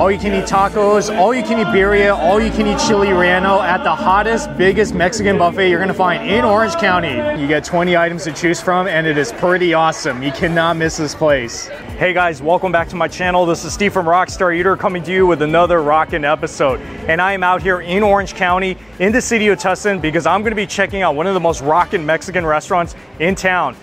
all you can eat tacos, all you can eat birria, all you can eat chile relleno at the hottest, biggest Mexican buffet you're gonna find in Orange County. You get 20 items to choose from and it is pretty awesome. You cannot miss this place. Hey guys, welcome back to my channel. This is Steve from Rockstar Eater coming to you with another rockin' episode. And I am out here in Orange County in the city of Tustin because I'm gonna be checking out one of the most rockin' Mexican restaurants in town.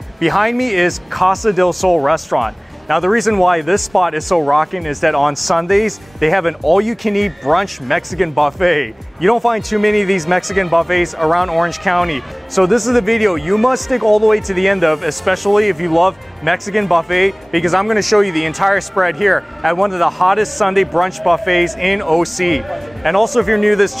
Behind me is Casa del Sol restaurant. Now the reason why this spot is so rocking is that on Sundays, they have an all-you-can-eat brunch Mexican buffet. You don't find too many of these Mexican buffets around Orange County. So this is the video you must stick all the way to the end of, especially if you love Mexican buffet, because I'm gonna show you the entire spread here at one of the hottest Sunday brunch buffets in OC. And also if you're new to this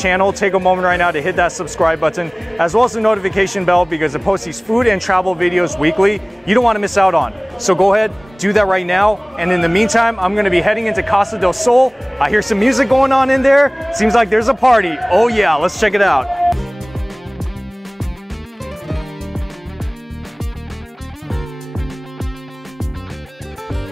channel, take a moment right now to hit that subscribe button, as well as the notification bell because it posts these food and travel videos weekly you don't wanna miss out on. So go ahead, do that right now. And in the meantime, I'm gonna be heading into Casa del Sol. I hear some music going on in there. Seems like there's a party. Oh yeah, let's check it out.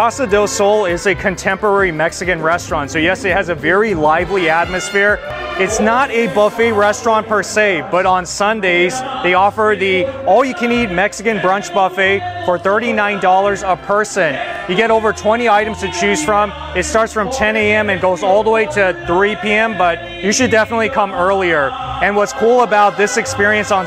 Casa del Sol is a contemporary Mexican restaurant. So yes, it has a very lively atmosphere. It's not a buffet restaurant per se, but on Sundays, they offer the all-you-can-eat Mexican brunch buffet for $39 a person. You get over 20 items to choose from. It starts from 10 a.m. and goes all the way to 3 p.m., but you should definitely come earlier. And what's cool about this experience on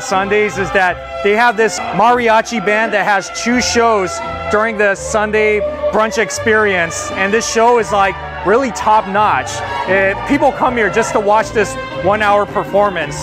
Sundays is that they have this mariachi band that has two shows during the Sunday brunch experience. And this show is like really top notch. It, eh, people come here just to watch this one hour performance.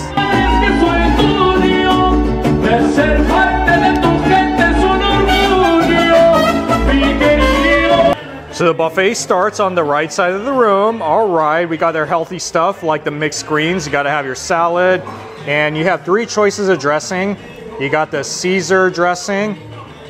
So the buffet starts on the right side of the room. All right, we got their healthy stuff like the mixed greens. You got to have your salad, and you have three choices of dressing. You got the Caesar dressing,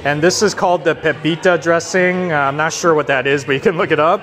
and this is called the Pepita dressing. Uh, I'm not sure what that is, but you can look it up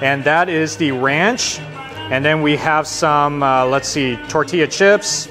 and that is the ranch. And then we have some, uh, let's see, tortilla chips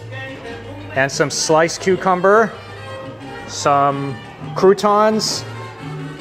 and some sliced cucumber, some croutons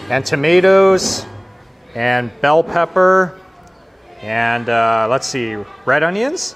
and tomatoes and bell pepper and uh, let's see, red onions.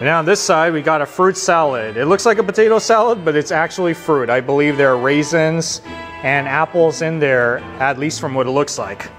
And on this side, we got a fruit salad. It looks like a potato salad, but it's actually fruit. I believe there are raisins and apples in there, at least from what it looks like.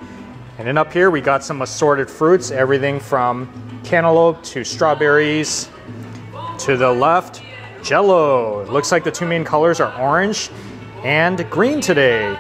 And then up here we got some assorted fruits, everything from cantaloupe to strawberries. To the left, jello. It looks like the two main colors are orange and green today.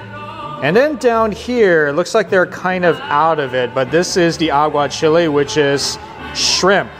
And then down here, it looks like they're kind of out of it, but this is the agua aguachile, which is shrimp.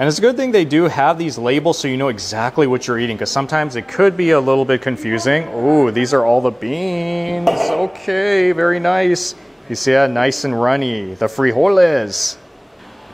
And it's a good thing they do have these labels so you know exactly what you're eating, because sometimes it could be a little bit confusing. Oh, these are all the beans. Okay, very nice. You see that? Nice and runny. The frijoles.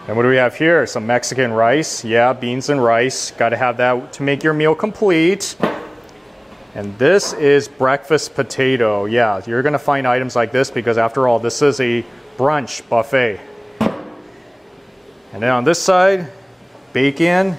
And what do we have here? Some Mexican rice. Yeah, beans and rice. Got to have that to make your meal complete. And this is breakfast potato. Yeah, you're to find items like this because after all, this is a brunch buffet. And then on this side, bacon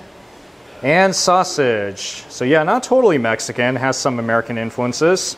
and sausage. So yeah, not totally Mexican, has some American influences.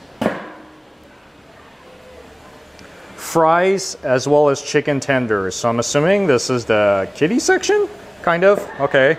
fries as well as chicken tenders. So I'm assuming this is the kitty section, kind of. Okay,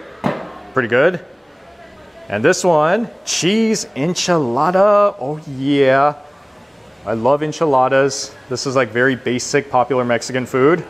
pretty good. And this one, cheese enchilada. Oh yeah, I love enchiladas. This is like very basic, popular Mexican food.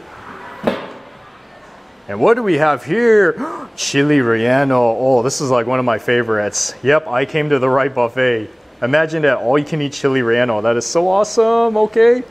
And what do we have here? Chile relleno. Oh, this is like one of my favorites. Yep, I came to the right buffet. Imagine that all you can eat chile relleno. That is so awesome. Okay.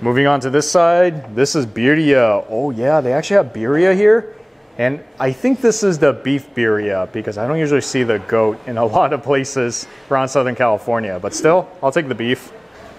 Moving on to this side, this is birria. Oh yeah, they actually have birria here. And I think this is the beef birria because I don't usually see the goat in a lot of places around Southern California. But still, I'll take the beef.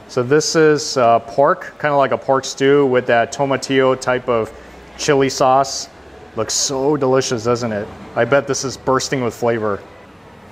So this is uh, pork, kind of like a pork stew with that tomatillo type of chili sauce. Looks so delicious, doesn't it? I bet this is bursting with flavor.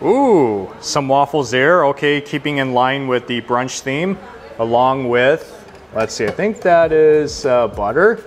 Ooh, some waffles there. Okay, keeping in line with the brunch theme, along with Let's see, I think that is uh, butter.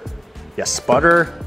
Yes, butter.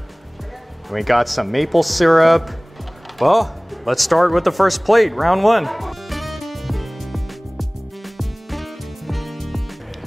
We got some maple syrup. Well, let's start with the first plate, round one.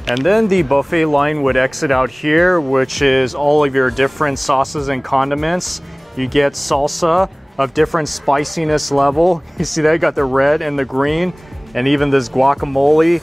And then the buffet line would exit out here, which is all of your different sauces and condiments. You get salsa of different spiciness level. You see that? You got the red and the green, and even this guacamole,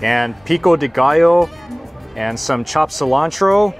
and pico de gallo, and some chopped cilantro,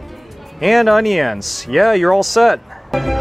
and onions. Yeah, you're all set.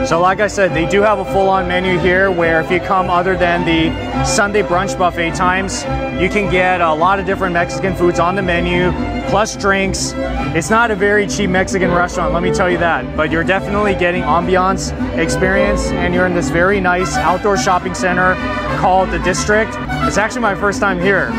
So like I said, they do have a full-on menu here where if you come other than the Sunday brunch buffet times, you can get a lot of different Mexican foods on the menu, plus drinks. It's not a very cheap Mexican restaurant, let me tell you that, but you're definitely getting ambiance experience and you're in this very nice outdoor shopping center called The District. It's actually my first time here.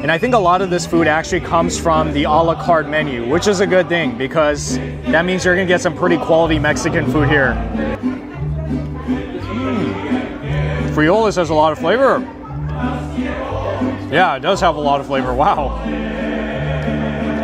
And I think a lot of this food actually comes from the a la carte menu, which is a good thing because that means you're gonna get some pretty quality Mexican food here. Mm. Frijoles has a lot of flavor. Yeah, it does have a lot of flavor. Wow.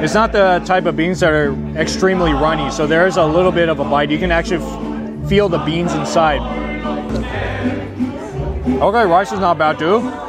It's not the type of beans that are extremely runny, so there's a little bit of a bite. You can actually feel the beans inside. Okay, rice is not bad too.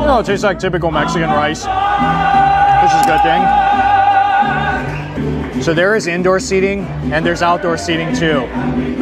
Oh, it tastes like typical Mexican rice, which is a good thing. So there is indoor seating and there's outdoor seating too.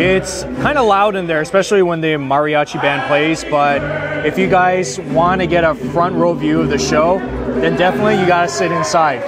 It's kind of loud in there, especially when the mariachi band plays, but if you guys want to get a front row view of the show, then definitely you gotta sit inside.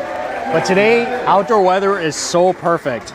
But today, outdoor weather is so perfect.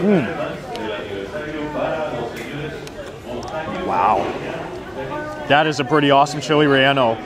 Mm. Wow. That is a pretty awesome chile relleno.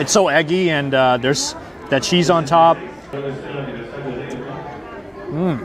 It's so eggy and uh, there's that cheese on top. Mm.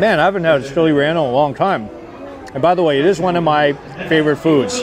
Man, I haven't had a chile relleno in a long time. And by the way, it is one of my favorite foods.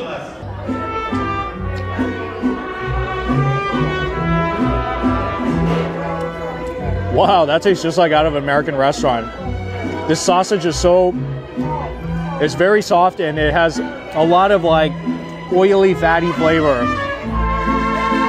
Wow, that tastes just like out of an American restaurant. This sausage is so it's very soft and it has a lot of like oily, fatty flavor.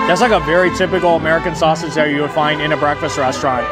That's like a very typical American sausage that you would find in a breakfast restaurant.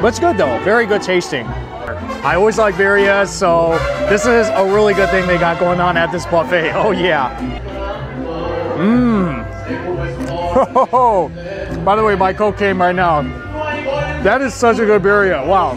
But it's good though, very good tasting. I always like birria, so this is a really good thing they got going on at this buffet. Oh yeah. Mmm. Oh, by the way, my Coke came right now. That is such a good birria. Wow.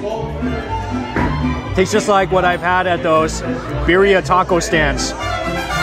Tastes just like what I've had at those birria taco stands.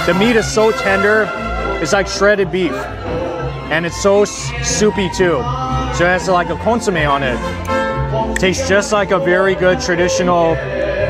The meat is so tender, it's like shredded beef. And it's so soupy too. So it has like a consomme on it. Tastes just like a very good traditional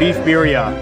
beef birria.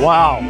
Wow.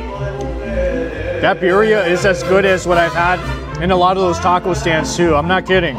That birria is as good as what I've had in a lot of those taco stands too. I'm not kidding.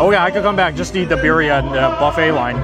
Oh yeah, I could come back just eat the birria and the buffet line.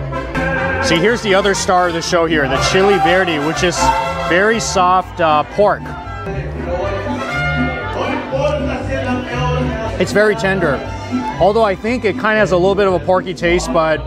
See, here's the other star of the show here, the chile verde, which is very soft uh, pork. It's very tender. Although I think it kind of has a little bit of a porky taste, but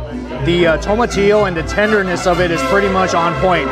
the uh, tomatillo and the tenderness of it is pretty much on point.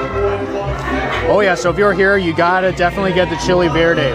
Oh yeah, so if you're here, you gotta definitely get the chile verde.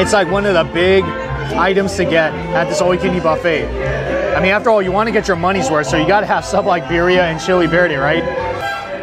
It's like one of the big items to get at this all-you-can-eat buffet. I mean, after all, you want to get your money's worth, so you got to have stuff like birria and chile verde, right?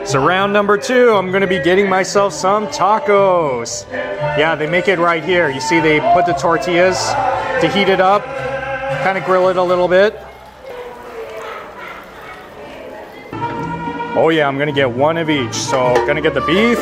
So round number two, I'm gonna be getting myself some tacos. Yeah, they make it right here. You see they put the tortillas to heat it up, kind of grill it a little bit. Oh yeah, I'm gonna get one of each. So gonna get the beef,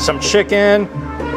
some chicken.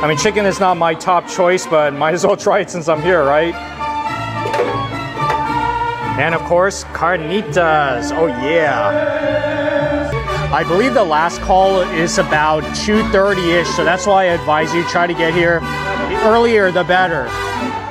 I mean, chicken is not my top choice, but might as well try it since I'm here, right? And of course, carnitas. Oh yeah. I believe the last call is about 2.30ish, so that's why I advise you try to get here earlier the better.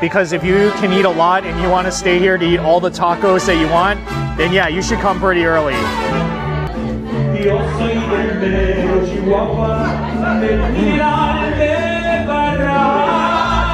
Because if you can eat a lot and you want to stay here to eat all the tacos that you want, then yeah, you should come pretty early.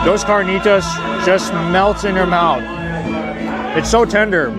Those carnitas just melt in your mouth. It's so tender.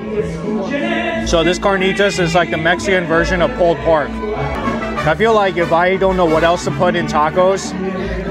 So this carnitas is like the Mexican version of pulled pork. I feel like if I don't know what else to put in tacos,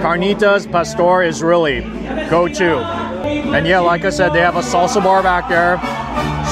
carnitas pastor is really go-to. And yeah, like I said, they have a salsa bar back there.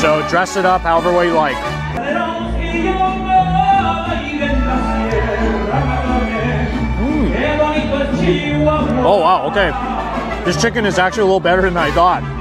So dress it up however way you like. Mm. Oh wow, okay. This chicken is actually a little better than I thought.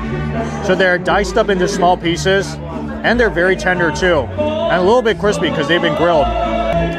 So they're diced up into small pieces and they're very tender too. And a little bit crispy because they've been grilled.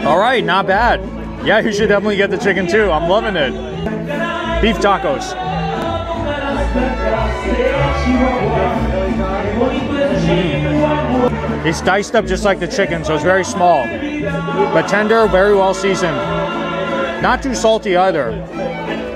All right, not bad. Yeah, you should definitely get the chicken too. I'm loving it. Beef tacos. Mm. It's diced up just like the chicken, so it's very small. But tender, very well seasoned. Not too salty either,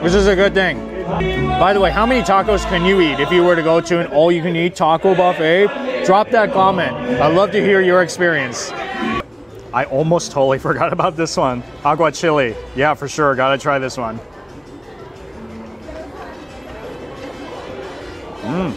which is a good thing. By the way, how many tacos can you eat if you were to go to an all-you-can-eat taco buffet? Drop that comment. I'd love to hear your experience. I almost totally forgot about this one. Agua chili. Yeah, for sure. Gotta try this one. Mmm.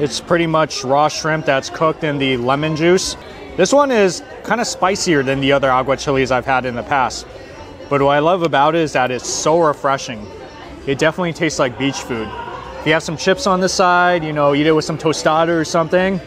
It's pretty much raw shrimp that's cooked in the lemon juice. This one is kind of spicier than the other agua chilies I've had in the past. But what I love about it is that it's so refreshing. It definitely tastes like beach food. If you have some chips on the side, you know, eat it with some tostada or something,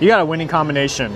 you got a winning combination.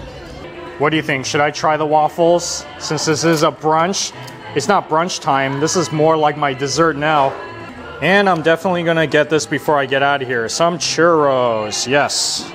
What do you think? Should I try the waffles? Since this is a brunch, it's not brunch time. This is more like my dessert now. And I'm definitely gonna get this before I get out of here. Some churros, yes.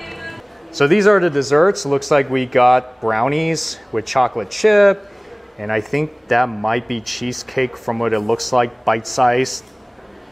So these are the desserts. Looks like we got brownies with chocolate chip. And I think that might be cheesecake from what it looks like, bite-sized.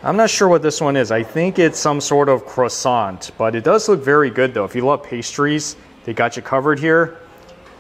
I'm not sure what this one is. I think it's some sort of croissant, but it does look very good though. If you love pastries, they got you covered here.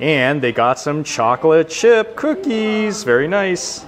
And they got some chocolate chip cookies. Very nice.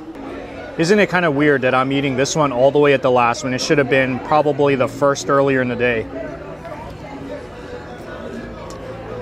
Isn't it kind of weird that I'm eating this one all the way at the last when it should have been probably the first earlier in the day?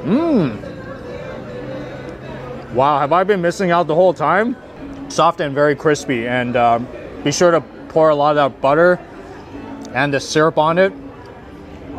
Mmm. Wow, have I been missing out the whole time? Soft and very crispy. And um, be sure to pour a lot of that butter and the syrup on it.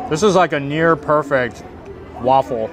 This is like a near perfect waffle.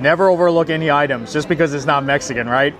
Never overlook any items just because it's not Mexican, right?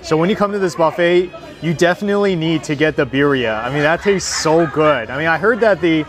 So when you come to this buffet, you definitely need to get the birria. I mean, that tastes so good. I mean, I heard that the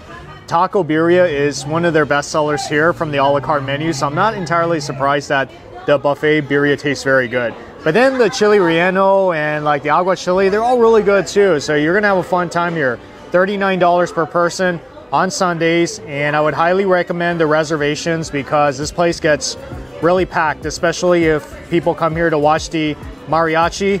taco birria is one of their best sellers here from the a la carte menu, so I'm not entirely surprised that the buffet birria tastes very good. But then the chile relleno and like the agua chili, they're all really good too. So you're gonna have a fun time here. $39 per person on Sundays, and I would highly recommend the reservations because this place gets really packed, especially if people come here to watch the mariachi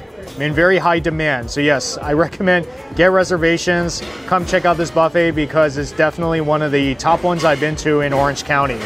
in very high demand. So yes, I recommend get reservations. Come check out this buffet because it's definitely one of the top ones I've been to in Orange County.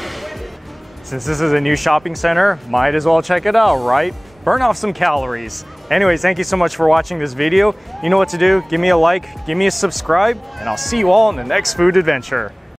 Since this is a new shopping center, might as well check it out, right? Burn off some calories. Anyways, thank you so much for watching this video. You know what to do. Give me a like, give me a subscribe, and I'll see you all in the next food adventure.